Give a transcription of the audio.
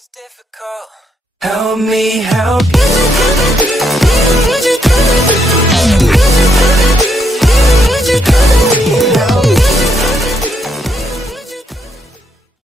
is difficult. Help me help you.